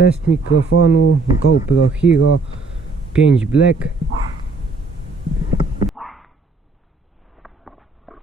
Test mikrofonu GoPro Hero 5 Black.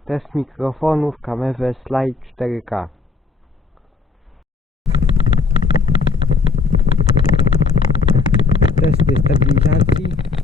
Test mikrofonu w kamerze Slide 4K. Testy stabilizacji.